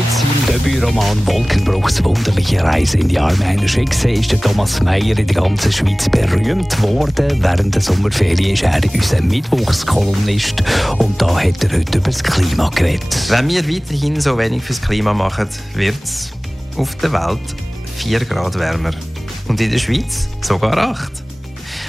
Mit seinem Debütroman Wolkenbruchs wunderliche Reise in die Arme einer Schicksal ist der Thomas Meyer in der ganzen Schweiz berühmt worden. Während der Sommerferien ist er unser Mittwochskolumnist und da hat er heute über das Klima geredet. Wenn wir weiterhin so wenig fürs Klima machen, wird es auf der Welt 4 Grad wärmer. Und in der Schweiz sogar 8.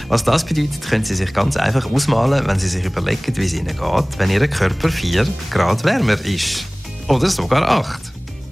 Was das bedeutet, können Sie sich ganz einfach ausmalen, wenn Sie sich überlegen, wie es Ihnen geht, wenn Ihr Körper 4 Grad wärmer ist. Oder sogar 8.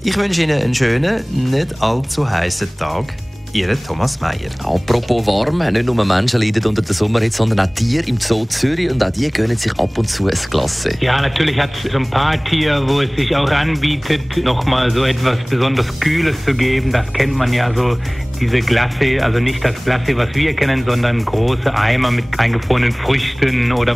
Ich wünsche Ihnen einen schönen, nicht allzu heißen Tag. Ihr Thomas Meyer. Apropos warm, nicht nur Menschen leiden unter der Sommerhitze, sondern auch Tiere im Zoo Zürich und auch die gönnen sich ab und zu ein Glas. Ja, natürlich hat es so ein paar Tiere, wo es sich auch anbietet, nochmal so etwas besonders Kühles zu geben. Das kennt man ja so, diese Glasse, also nicht das Glasse, was wir kennen, sondern große Eimer mit eingefrorenen Früchten oder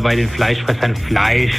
bei den Fleischfressern Fleisch.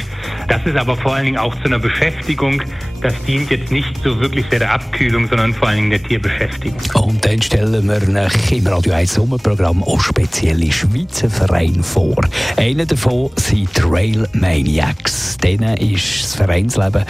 Das ist aber vor allen Dingen auch zu einer Beschäftigung. Das dient jetzt nicht so wirklich der Abkühlung, sondern vor allen Dingen der Tierbeschäftigung. Und dann stellen wir im Radio 1 Sommerprogramm auch spezielle Schweizer Vereine vor. Einer davon sind Trail Maniacs. Denen ist das Vereinsleben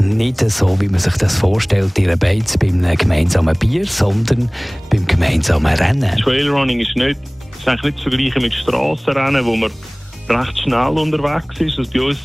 nicht so, wie man sich das vorstellt, ihre Beiz beim gemeinsamen Bier, sondern beim gemeinsamen Rennen. Trailrunning ist nicht, ist eigentlich nicht zu vergleichen mit Strassenrennen, wo man recht schnell unterwegs ist. Also bei uns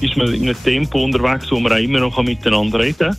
ist man in einem Tempo unterwegs, wo man auch immer noch miteinander reden kann.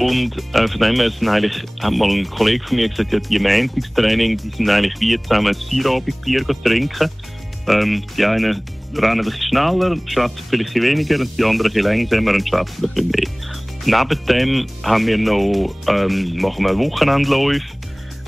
Und äh, von dem her sind eigentlich, hat mal ein Kollege von mir gesagt, ja, die Mantix-Training, die sind eigentlich wie zusammen ein Feierabendbier trinken. Ähm, die einen rennen ein bisschen schneller, schwätzen vielleicht ein weniger und die anderen ein bisschen langsamer und schwätzen ein bisschen mehr. Neben dem haben wir noch, ähm, machen wir Wochenendläufe.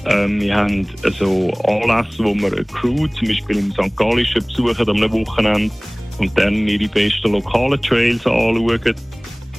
Ähm, wir haben so Anlässe, wo wir eine Crew zum Beispiel im St. Gallischen besuchen am Wochenende und dann ihre besten lokalen Trails anschauen.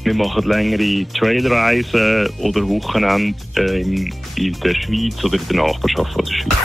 Wir machen längere Trailreisen oder Wochenende äh, in, der Schweiz oder in der Nachbarschaft der Schweiz.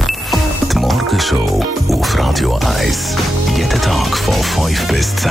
Die Morgenshow auf Radio 1. Jeden Tag von 5 bis 10.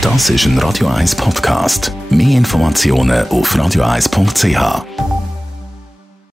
Das ist ein Radio 1 Podcast. Mehr Informationen auf radio1.ch.